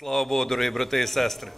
Слава Богу, дорогі брати і сестри.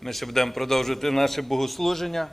Ми ще будемо продовжувати наше богослуження,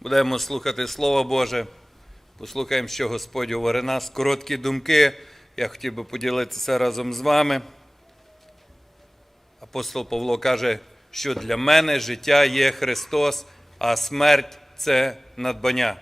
будемо слухати Слово Боже, послухаємо, що Господь говорить нас. Короткі думки. Я хотів би поділитися разом з вами. Апостол Павло каже, що для мене життя є Христос, а смерть це надбання.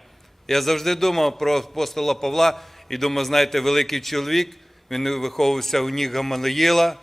Я завжди думав про апостола Павла і думав, знаєте, великий чоловік, він виховувався у ніг Гамалеїла,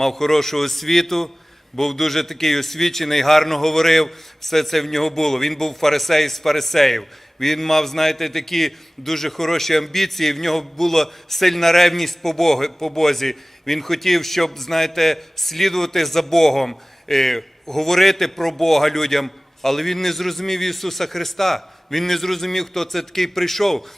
мав хорошу освіту, був дуже такий освічений, гарно говорив, все це в нього було. Він був фарисей з фарисеїв. Він мав, знаєте, такі дуже хороші амбіції, в нього була сильна ревність по, Богу, по Бозі. Він хотів, щоб, знаєте, слідувати за Богом, е, говорити про Бога людям, але він не зрозумів Ісуса Христа. Він не зрозумів, хто це такий прийшов.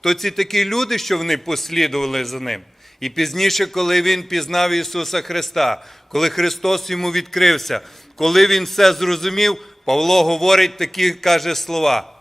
То ці такі люди, що вони послідували за ним. І пізніше, коли він пізнав Ісуса Христа, коли Христос йому відкрився, коли він все зрозумів, Павло говорить такі каже слова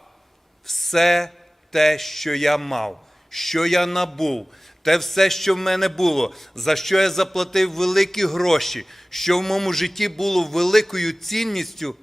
все те, що я мав, що я набув, те все, що в мене було, за що я заплатив великі гроші, що в моєму житті було великою цінністю,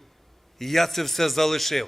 я це все залишив.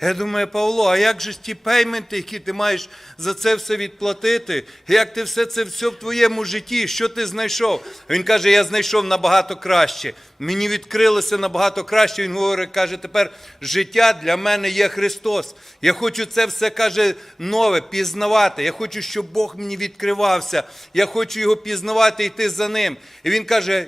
Я думаю, Павло, а як же ті пейменти, які ти маєш за це все відплатити? Як ти все це все в твоєму житті? Що ти знайшов? Він каже, я знайшов набагато краще. Мені відкрилося набагато краще. Він говорить, каже, тепер життя для мене є Христос. Я хочу це все каже нове пізнавати. Я хочу, щоб Бог мені відкривався. Я хочу його пізнавати йти за ним. І він каже: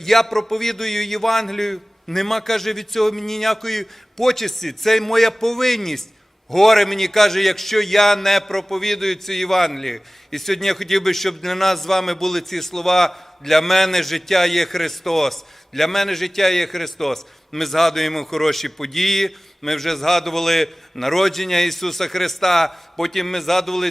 Я проповідую Євангелію. Нема, каже, від цього мені ніякої почесті. Це моя повинність. Горе мені каже, якщо я не проповідую цю Євангелію. І сьогодні я хотів би, щоб для нас з вами були ці слова. Для мене життя є Христос. Для мене життя є Христос. Ми згадуємо хороші події. Ми вже згадували народження Ісуса Христа. Потім ми згадували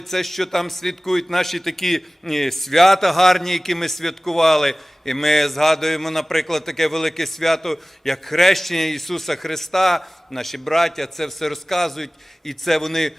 це, що там слідкують наші такі е, свята гарні, які ми святкували. І ми згадуємо, наприклад, таке велике свято, як хрещення Ісуса Христа. Наші браття це все розказують, і це вони,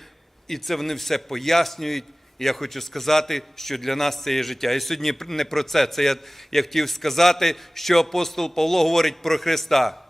і це вони все пояснюють. І я хочу сказати, що для нас це є життя. І сьогодні не про це. Це я, я хотів сказати, що апостол Павло говорить про Христа.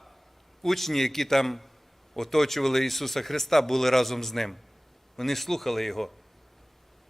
Учні, які там оточували Ісуса Христа, були разом з ним. Вони слухали Його.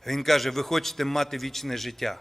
Він каже: ви хочете мати вічне життя.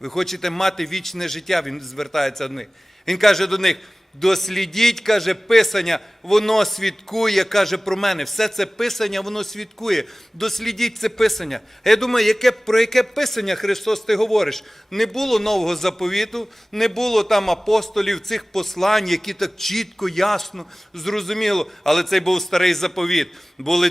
Ви хочете мати вічне життя, він звертається до них. Він каже до них: дослідіть, каже, Писання, воно свідкує, каже про мене. Все це Писання, воно свідкує. Дослідіть це Писання. А я думаю, яке, про яке Писання Христос ти говориш? Не було нового заповіту, не було там апостолів, цих послань, які так чітко, ясно, зрозуміло. Але це був старий заповіт. Були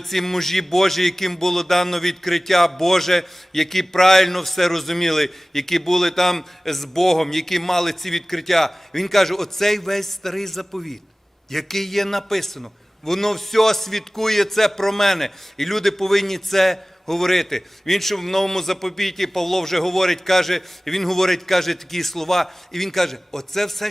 ці мужі Божі, яким було дано відкриття Боже, які правильно все розуміли, які були там з Богом, які мали ці відкриття. Він каже: оцей весь старий заповіт, який є написано, воно все свідкує це про мене. І люди повинні це говорити. В іншому в новому заповіті Павло вже говорить, каже, він говорить, каже такі слова, і він каже: оце все,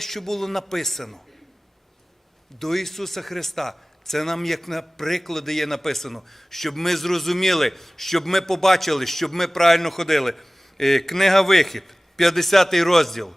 що було написано до Ісуса Христа. Це нам як на приклади є написано, щоб ми зрозуміли, щоб ми побачили, щоб ми правильно ходили. Е, Книга Вихід, 50 розділ,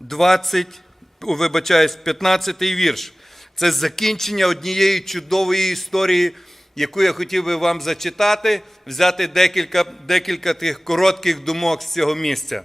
20, о, вибачаюсь, 15-й вірш. Це закінчення однієї чудової історії, яку я хотів би вам зачитати, взяти декілька, декілька тих коротких думок з цього місця.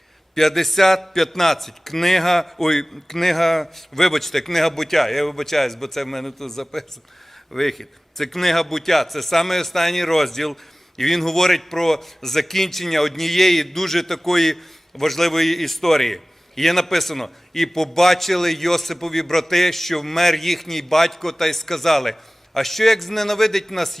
50-15. Книга, ой, книга, вибачте, книга буття. Я вибачаюсь, бо це в мене тут записано. Вихід. Це книга буття, це саме останній розділ. І він говорить про закінчення однієї дуже такої важливої історії. Є написано: і побачили Йосипові брати, що вмер їхній батько, та й сказали: А що як зненавидить нас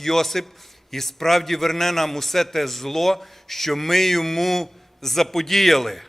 Йосип, і справді верне нам усе те зло, що ми йому заподіяли?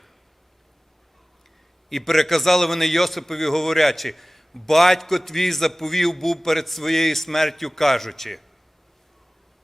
І переказали вони Йосипові, говорячи, батько твій заповів був перед своєю смертю, кажучи.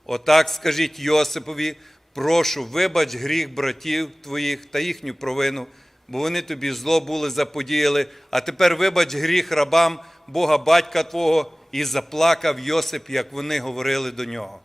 Отак скажіть Йосипові, прошу, вибач гріх братів твоїх та їхню провину, бо вони тобі зло були заподіяли, а тепер вибач гріх рабам Бога батька Твого, і заплакав Йосип, як вони говорили до нього.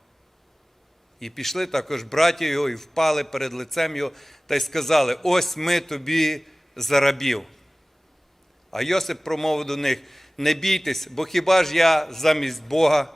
І пішли також браті його, і впали перед лицем його, та й сказали: Ось ми тобі за рабів. А Йосип промовив до них: не бійтесь, бо хіба ж я замість Бога?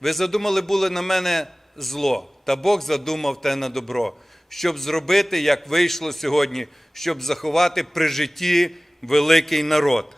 Ви задумали були на мене зло, та Бог задумав те на добро, щоб зробити, як вийшло сьогодні, щоб заховати при житті великий народ.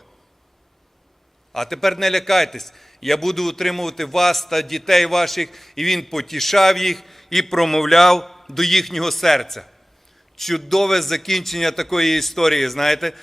А тепер не лякайтесь, я буду утримувати вас та дітей ваших, і він потішав їх і промовляв до їхнього серця. Чудове закінчення такої історії, знаєте.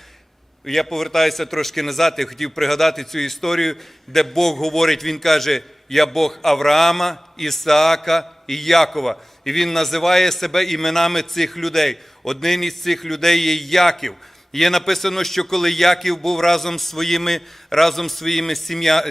Я повертаюся трошки назад, я хотів пригадати цю історію, де Бог говорить, Він каже: Я Бог Авраама, Ісаака і Якова. І він називає себе іменами цих людей. Одним із цих людей є Яків. Є написано, що коли Яків був разом з своїми, разом з своїми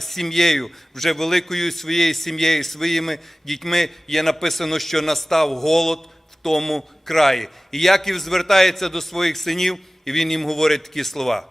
сім'єю, вже великою своєю сім'єю, своїми дітьми, є написано, що настав голод в тому краї. І Яків звертається до своїх синів, і він їм говорить такі слова.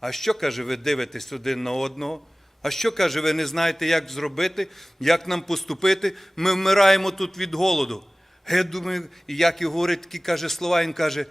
А що, каже, ви дивитесь один на одного? А що, каже, ви не знаєте, як зробити, як нам поступити? Ми вмираємо тут від голоду. Я думаю, і Яків говорить такі каже слова, він каже,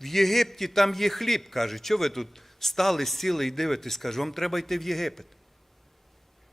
в Єгипті там є хліб. Каже, що ви тут стали, сіли і дивитесь? Каже, вам треба йти в Єгипет.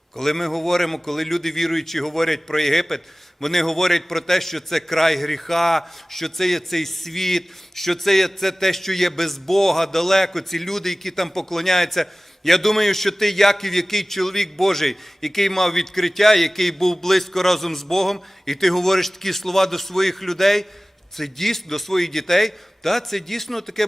Коли ми говоримо, коли люди віруючі говорять про Єгипет, вони говорять про те, що це край гріха, що це є цей світ, що це є це те, що є без Бога, далеко, ці люди, які там поклоняються. Я думаю, що ти, Яків, який чоловік Божий, який мав відкриття, який був близько разом з Богом, і ти говориш такі слова до своїх людей, це дійсно до своїх дітей. Та це дійсно таке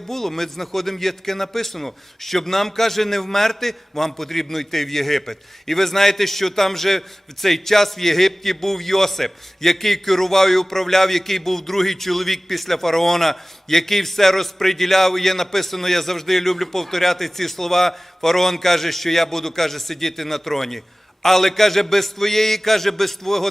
було. Ми знаходимо, є таке написано. Щоб нам каже не вмерти, вам потрібно йти в Єгипет. І ви знаєте, що там же в цей час в Єгипті був Йосип, який керував і управляв, який був другий чоловік після фараона, який все розподіляв. Є написано, я завжди люблю повторяти ці слова. Фараон каже, що я буду каже, сидіти на троні. Але каже, без твоєї, каже, без твого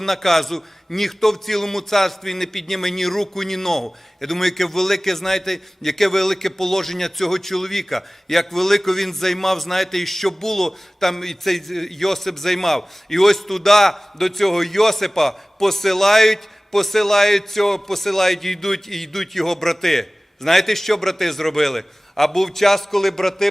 наказу ніхто в цілому царстві не підніме ні руку, ні ногу. Я думаю, яке велике, знаєте, яке велике положення цього чоловіка, як велико він займав, знаєте, і що було там і цей Йосип займав. І ось туди, до цього Йосипа, посилають, посилають цього, посилають і йдуть, і йдуть його брати. Знаєте, що брати зробили? А був час, коли брати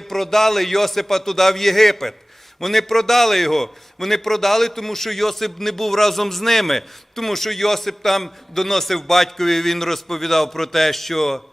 продали Йосипа туди в Єгипет. Вони продали його. Вони продали, тому що Йосип не був разом з ними. Тому що Йосип там доносив батькові, він розповідав про те, що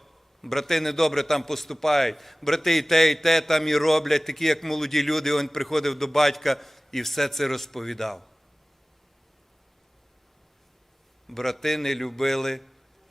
брати недобре там поступають. Брати і те, і те там і роблять, такі як молоді люди. Він приходив до батька і все це розповідав. Брати не любили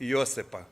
Йосипа.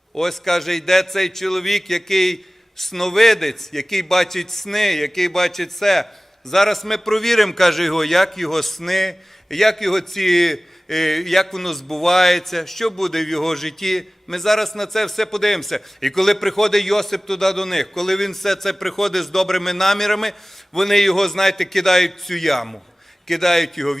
Ось каже, йде цей чоловік, який сновидець, який бачить сни, який бачить все. Зараз ми провіримо, каже його, як його сни, як його ці, е, як воно збувається, що буде в його житті. Ми зараз на це все подивимося. І коли приходить Йосип туди до них, коли він все це приходить з добрими намірами, вони його, знаєте, кидають в цю яму. Кидають його в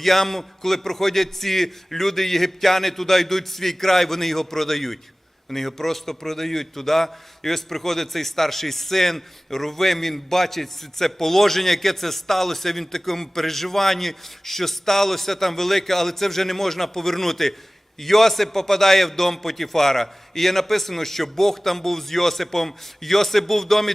яму. Коли проходять ці люди, єгиптяни, туди йдуть в свій край, вони його продають. Вони його просто продають туди. І ось приходить цей старший син, Рувим, він бачить це положення, яке це сталося. Він в такому переживанні, що сталося там велике, але це вже не можна повернути. Йосип попадає в дом Потіфара. І є написано, що Бог там був з Йосипом. Йосип був в домі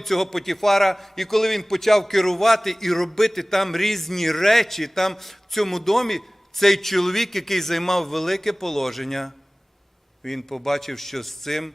цього Потіфара, і коли він почав керувати і робити там різні речі, там в цьому домі, цей чоловік, який займав велике положення, він побачив, що з цим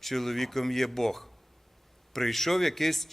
чоловіком є Бог. Прийшов якийсь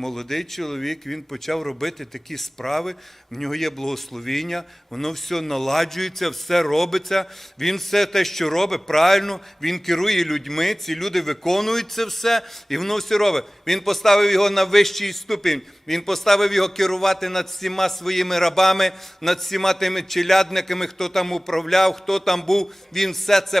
молодий чоловік, він почав робити такі справи, в нього є благословіння, воно все наладжується, все робиться. Він все те, що робить, правильно, він керує людьми, ці люди виконують це все, і воно все робить. Він поставив його на вищий ступінь, він поставив його керувати над всіма своїми рабами, над всіма тими челядниками, хто там управляв, хто там був. Він все це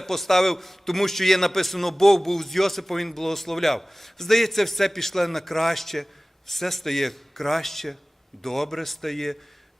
поставив, тому що є написано, Бог був з Йосипом, він благословляв. Здається, все пішло на краще, все стає краще, добре стає.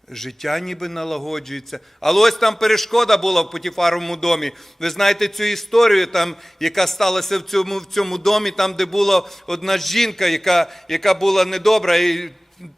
Життя ніби налагоджується. Але ось там перешкода була в Потіфаровому домі. Ви знаєте цю історію, там, яка сталася в цьому в цьому домі, там, де була одна жінка, яка яка була недобра, і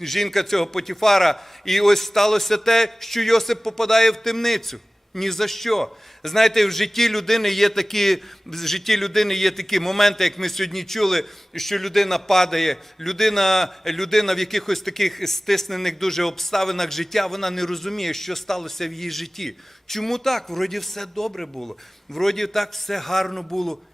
жінка цього Потіфара. І ось сталося те, що Йосип попадає в темницю. Ні за що. Знаєте, в житті людини є такі, в житті людини є такі моменти, як ми сьогодні чули, що людина падає, людина, людина в якихось таких стиснених дуже обставинах життя, вона не розуміє, що сталося в її житті. Чому так? Вроді все добре було, вроді так все гарно було.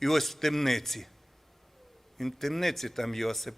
І ось в темниці. Він в темниці там Йосип.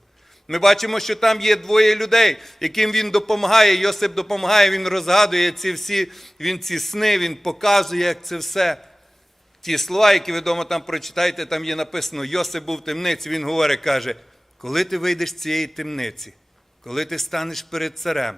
Ми бачимо, що там є двоє людей, яким він допомагає. Йосип допомагає, він розгадує ці всі, він ці сни, він показує, як це все. Ті слова, які ви вдома там прочитаєте, там є написано, Йосип був в темниці, він говорить, каже, коли ти вийдеш з цієї темниці, коли ти станеш перед царем,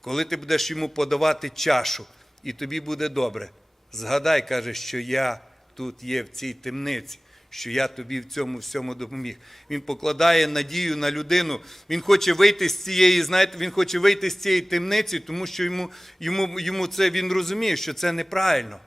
коли ти будеш йому подавати чашу, і тобі буде добре, згадай, каже, що я тут є в цій темниці що я тобі в цьому всьому допоміг. Він покладає надію на людину. Він хоче вийти з цієї, знаєте, він хоче вийти з цієї темниці, тому що йому, йому, йому це він розуміє, що це неправильно.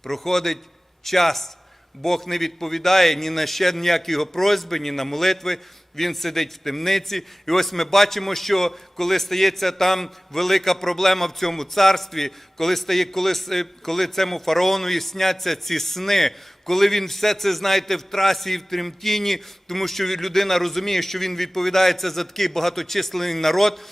Проходить час. Бог не відповідає ні на ще ніякі його просьби, ні на молитви. Він сидить в темниці. І ось ми бачимо, що коли стається там велика проблема в цьому царстві, коли стає, коли, коли цьому фараонові сняться ці сни, коли він все це, знаєте, в трасі і в тремтіні, тому що людина розуміє, що він відповідає це за такий багаточисленний народ.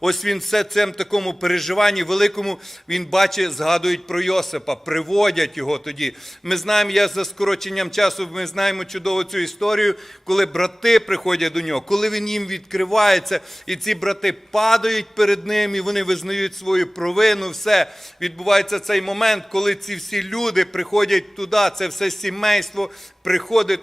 Ось він все цим такому переживанні великому він бачить, згадують про Йосипа, приводять його тоді. Ми знаємо, я за скороченням часу, ми знаємо чудово цю історію, коли брати приходять до нього, коли він їм відкривається, і ці брати падають перед ним, і вони визнають свою провину. Все відбувається цей момент, коли ці всі люди приходять туди, це все сімейство приходить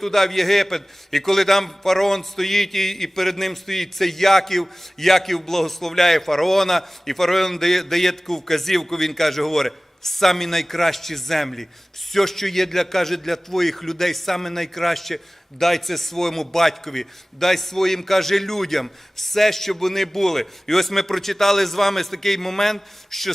туди в Єгипет. І коли там фараон стоїть, і, перед ним стоїть це Яків, Яків благословляє фараона, і фараон дає, дає таку вказівку, він каже, говорить. Самі найкращі землі, все, що є для каже для твоїх людей, саме найкраще, дай це своєму батькові, дай своїм каже людям, все, щоб вони були. І ось ми прочитали з вами такий момент, що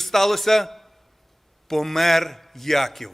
сталося помер Яків.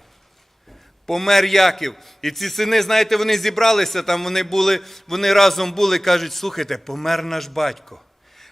Помер Яків. І ці сини, знаєте, вони зібралися там, вони були, вони разом були, кажуть, слухайте, помер наш батько.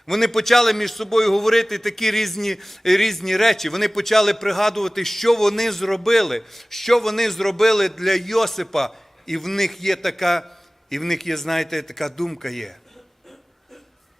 Вони почали між собою говорити такі різні, різні речі. Вони почали пригадувати, що вони зробили, що вони зробили для Йосипа. І в них є така, і в них є, знаєте, така думка є.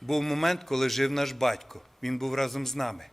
Був момент, коли жив наш батько. Він був разом з нами.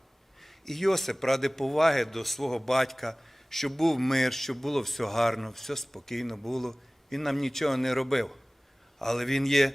І Йосип, ради поваги до свого батька, щоб був мир, щоб було все гарно, все спокійно було. Він нам нічого не робив. Але він є,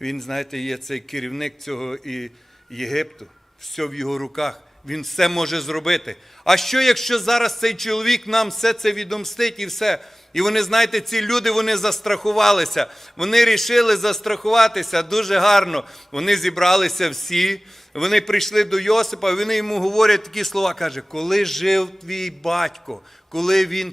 він, знаєте, є цей керівник цього і Єгипту, все в його руках. Він все може зробити. А що, якщо зараз цей чоловік нам все це відомстить і все? І вони, знаєте, ці люди вони застрахувалися. Вони рішили застрахуватися дуже гарно. Вони зібралися всі. Вони прийшли до Йосипа, вони йому говорять такі слова. Каже, коли жив твій батько, коли він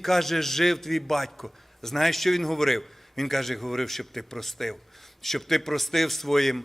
каже, жив твій батько. Знаєш, що він говорив? Він каже, говорив, щоб ти простив, щоб ти простив своїм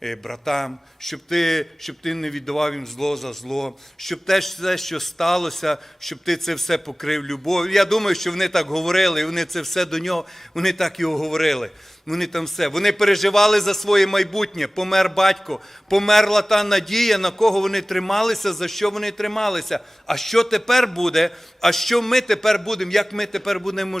братам, щоб ти, щоб ти не віддавав їм зло за зло, щоб те все, що сталося, щоб ти це все покрив любов'ю. Я думаю, що вони так говорили, і вони це все до нього, вони так його говорили. Вони там все. Вони переживали за своє майбутнє. Помер батько, померла та надія, на кого вони трималися, за що вони трималися. А що тепер буде? А що ми тепер будемо? Як ми тепер будемо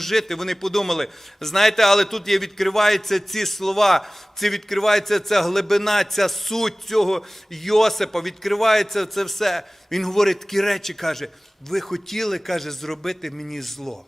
жити? Вони подумали. Знаєте, але тут є відкриваються ці слова, це відкривається ця глибина, ця суть цього Йосипа. Відкривається це все. Він говорить такі речі, каже: ви хотіли, каже, зробити мені зло.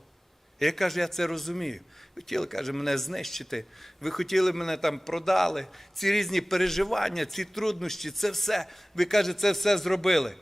Я кажу, я це розумію. Хотіли, каже, мене знищити. Ви хотіли мене там продали. Ці різні переживання, ці труднощі, це все. Ви каже, це все зробили.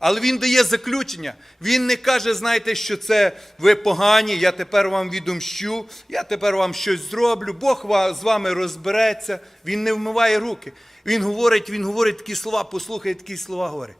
Але він дає заключення. Він не каже, знаєте, що це ви погані, я тепер вам відомщу, я тепер вам щось зроблю, Бог з вами розбереться. Він не вмиває руки. Він говорить, він говорить такі слова, послухай, такі слова говорить.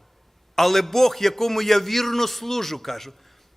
Але Бог, якому я вірно служу, кажу,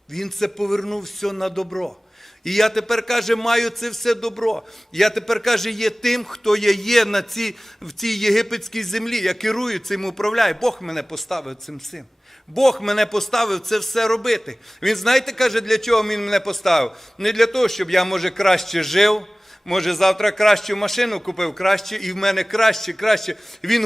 він це повернув все на добро. І я тепер, каже, маю це все добро. Я тепер, каже, є тим, хто я є на цій, в цій єгипетській землі. Я керую цим, управляю. Бог мене поставив цим всім. Бог мене поставив це все робити. Він, знаєте, каже, для чого він мене поставив? Не для того, щоб я, може, краще жив. Може, завтра кращу машину купив краще, і в мене краще, краще. Він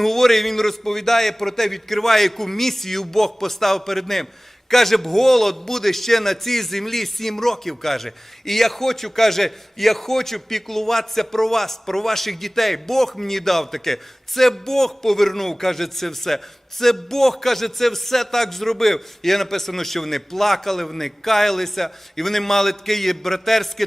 говорить, він розповідає про те, відкриває, яку місію Бог поставив перед ним. Каже, голод буде ще на цій землі сім років, каже. І я хочу, каже, я хочу піклуватися про вас, про ваших дітей. Бог мені дав таке. Це Бог повернув, каже, це все. Це Бог, каже, це все так зробив. І є написано, що вони плакали, вони каялися, і вони мали таке братерське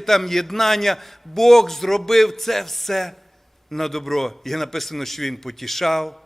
там єднання. Бог зробив це все на добро. Є написано, що він потішав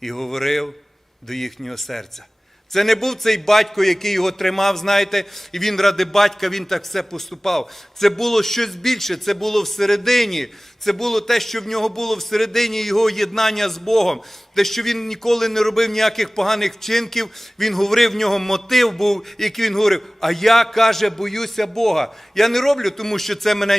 і говорив до їхнього серця. Це не був цей батько, який його тримав, знаєте, і він ради батька він так все поступав. Це було щось більше, це було всередині. Це було те, що в нього було всередині його єднання з Богом. Те, що він ніколи не робив ніяких поганих вчинків, він говорив, в нього мотив був, який він говорив: А я каже, боюся Бога. Я не роблю, тому що це мене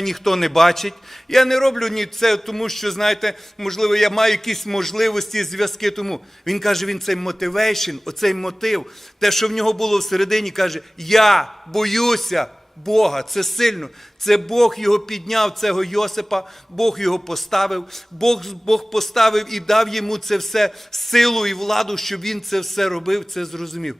ніхто не бачить. Я не роблю ні це, тому що, знаєте, можливо, я маю якісь можливості, зв'язки. Тому він каже, він цей мотивейшн, оцей мотив, те, що в нього було всередині, каже: Я боюся. Бога, це сильно. Це Бог його підняв, цього Йосипа, Бог його поставив, Бог, Бог поставив і дав йому це все силу і владу, щоб він це все робив, це зрозумів.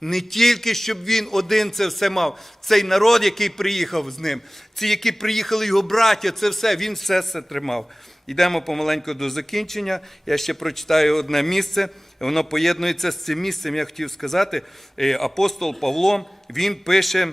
Не тільки щоб він один це все мав, цей народ, який приїхав з ним, ці, які приїхали його браття, це все, він все це тримав. Йдемо помаленьку до закінчення. Я ще прочитаю одне місце. Воно поєднується з цим місцем. Я хотів сказати, е, апостол Павло, він пише.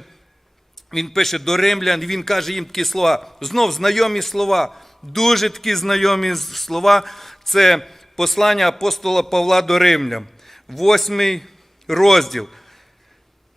Він пише до римлян, він каже їм такі слова. Знов знайомі слова, дуже такі знайомі слова. Це послання апостола Павла до римлян, восьмий розділ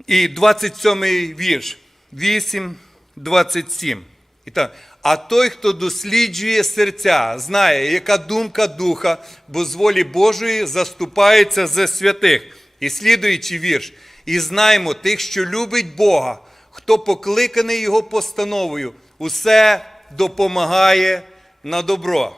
і 27 вірш. 8, 27. І так. А той, хто досліджує серця, знає, яка думка духа, бо з волі Божої заступається за святих. І слідуючий вірш. І знаємо тих, що любить Бога, хто покликаний Його постановою, усе допомагає на добро.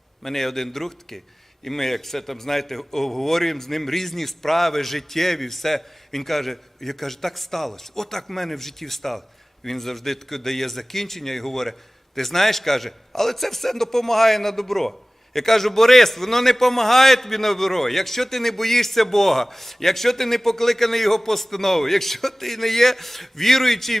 У мене є один друг такий, і ми, як все там, знаєте, обговорюємо з ним різні справи, життєві, все. Він каже, я кажу, так сталося. Отак в мене в житті сталося. Він завжди таке дає закінчення і говорить: ти знаєш, каже, але це все допомагає на добро. Я кажу, Борис, воно не допомагає тобі на добро. Якщо ти не боїшся Бога, якщо ти не покликаний Його постанову, якщо ти не є віруючий,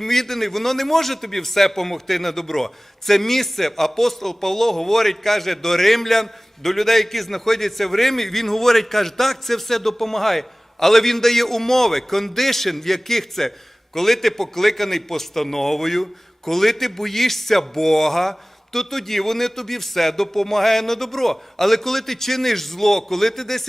відданий, воно не може тобі все допомогти на добро. Це місце апостол Павло говорить, каже, до римлян, до людей, які знаходяться в Римі. Він говорить, каже, так, це все допомагає. Але він дає умови, кондишн, в яких це, коли ти покликаний постановою, коли ти боїшся Бога то тоді вони тобі все допомагає на добро. Але коли ти чиниш зло, коли ти десь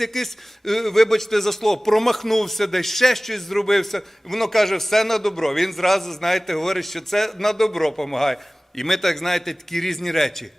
якийсь, е, вибачте за слово, промахнувся, десь ще щось зробився, воно каже, все на добро. Він зразу, знаєте, говорить, що це на добро допомагає. І ми так, знаєте, такі різні речі.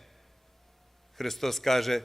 Христос каже,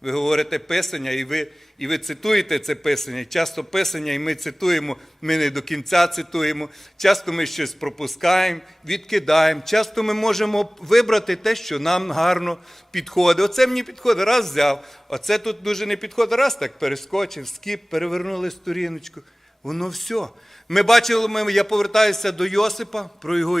ви говорите Писання, і ви і ви цитуєте це Писання. Часто Писання, і ми цитуємо, ми не до кінця цитуємо. Часто ми щось пропускаємо, відкидаємо. Часто ми можемо вибрати те, що нам гарно підходить. Оце мені підходить, раз взяв. Оце тут дуже не підходить, раз так перескочив, скіп, перевернули сторіночку. Воно все. Ми бачили, ми, я повертаюся до Йосипа про його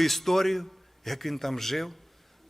історію, як він там жив,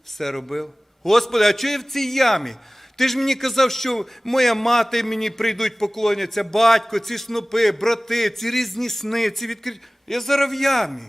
все робив. Господи, а чого я в цій ямі? Ти ж мені казав, що моя мати мені прийдуть, поклоняться, батько, ці снопи, брати, ці різні сни, ці відкриті. Я зараз в ямі.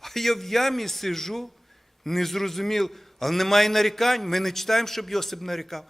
А я в ямі сижу, не зрозумів. Але немає нарікань. Ми не читаємо, щоб Йосип нарікав.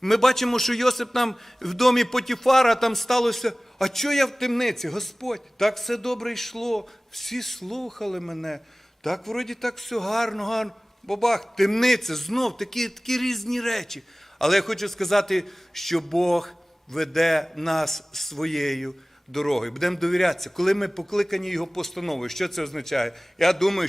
Ми бачимо, що Йосип нам в домі Потіфара там сталося. А чого я в темниці? Господь, так все добре йшло. Всі слухали мене. Так, вроді, так все гарно, гарно. Бабах, темниця, знов такі, такі різні речі. Але я хочу сказати, що Бог веде нас своєю дорогою. Будемо довірятися, коли ми покликані Його постановою. Що це означає? Я думаю,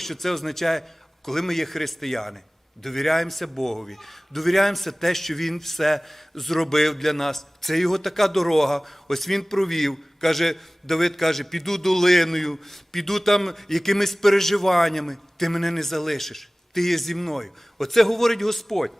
що це означає, коли ми є християни. Довіряємося Богові, довіряємося те, що Він все зробив для нас. Це його така дорога. Ось він провів. Каже, Давид каже, піду долиною, піду там якимись переживаннями. Ти мене не залишиш. Ти є зі мною. Оце говорить Господь.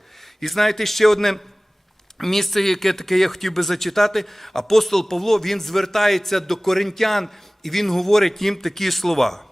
І знаєте, ще одне місце, яке таке я хотів би зачитати. Апостол Павло він звертається до коринтян, і він говорить їм такі слова.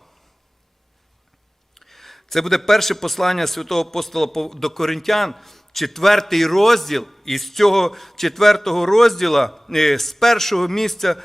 Це буде перше послання святого апостола до коринтян, четвертий розділ, і з цього четвертого розділа, з першого місця,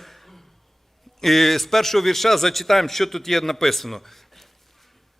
з першого вірша зачитаємо, що тут є написано.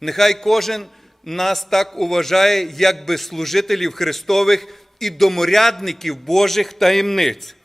Нехай кожен нас так уважає, як би служителів Христових і доморядників Божих таємниць.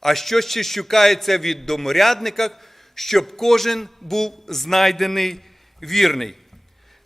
А що ще шукається від доморядника, щоб кожен був знайдений вірний.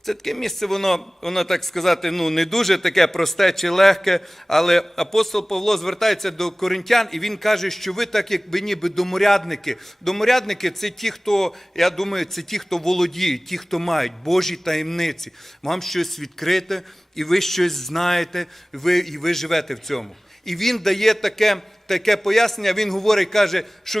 Це таке місце, воно, воно так сказати, ну не дуже таке просте чи легке, але апостол Павло звертається до коринтян, і він каже, що ви так, якби ніби доморядники. Доморядники це ті, хто, я думаю, це ті, хто володіють, ті, хто мають Божі таємниці. Вам щось відкрите, і ви щось знаєте, ви, і ви живете в цьому. І він дає таке, таке пояснення. Він говорить, каже, що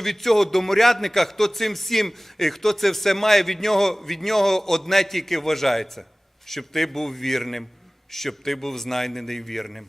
від цього доморядника, хто цим всім, хто це все має, від нього, від нього одне тільки вважається, щоб ти був вірним, щоб ти був знайдений вірним.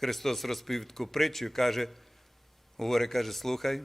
Христос розповів таку притчу і каже, говорить, каже, слухай,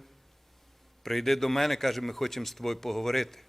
прийди до мене, каже, ми хочемо з тобою поговорити.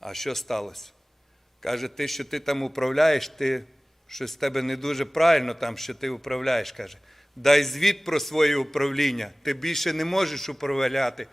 А що сталося? Каже, ти, що ти там управляєш, ти щось з тебе не дуже правильно там, що ти управляєш. Каже, дай звіт про своє управління. Ти більше не можеш управляти,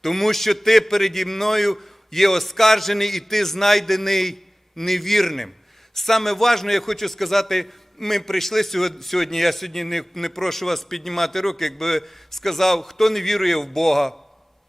тому що ти переді мною є оскаржений і ти знайдений невірним. Саме важне, я хочу сказати, ми прийшли сьогодні. Я сьогодні не, не прошу вас піднімати руки, якби сказав, хто не вірує в Бога.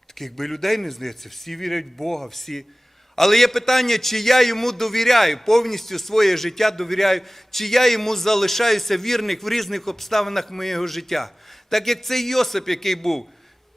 Таких би людей не здається, всі вірять в Бога, всі. Але є питання, чи я йому довіряю, повністю своє життя довіряю, чи я йому залишаюся вірних в різних обставинах моєго життя. Так як цей Йосип, який був.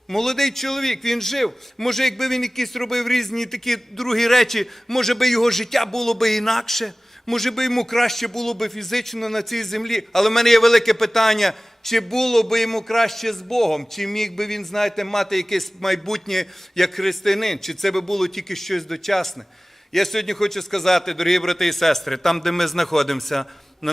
Молодий чоловік, він жив. Може, якби він якісь робив різні такі другі речі, може би його життя було би інакше, може би йому краще було би фізично на цій землі. Але в мене є велике питання, чи було би йому краще з Богом, чи міг би він, знаєте, мати якесь майбутнє як християнин, чи це би було тільки щось дочасне. Я сьогодні хочу сказати, дорогі брати і сестри, там, де ми знаходимося, на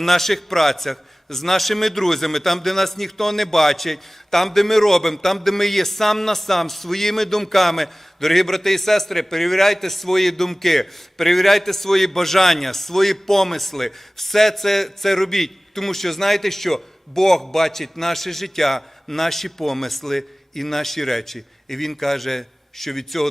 наших працях, з нашими друзями, там, де нас ніхто не бачить, там, де ми робимо, там, де ми є сам на сам, своїми думками. Дорогі брати і сестри, перевіряйте свої думки, перевіряйте свої бажання, свої помисли. Все це, це робіть. Тому що знаєте що? Бог бачить наше життя, наші помисли і наші речі. І Він каже, що від цього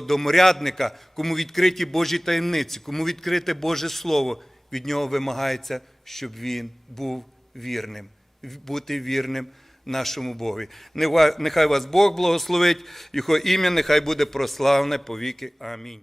доморядника, кому відкриті Божі таємниці, кому відкрите Боже Слово, від нього вимагається, щоб він був вірним, бути вірним нашому Богові. Нехай вас Бог благословить, Його ім'я нехай буде прославне повіки. Амінь.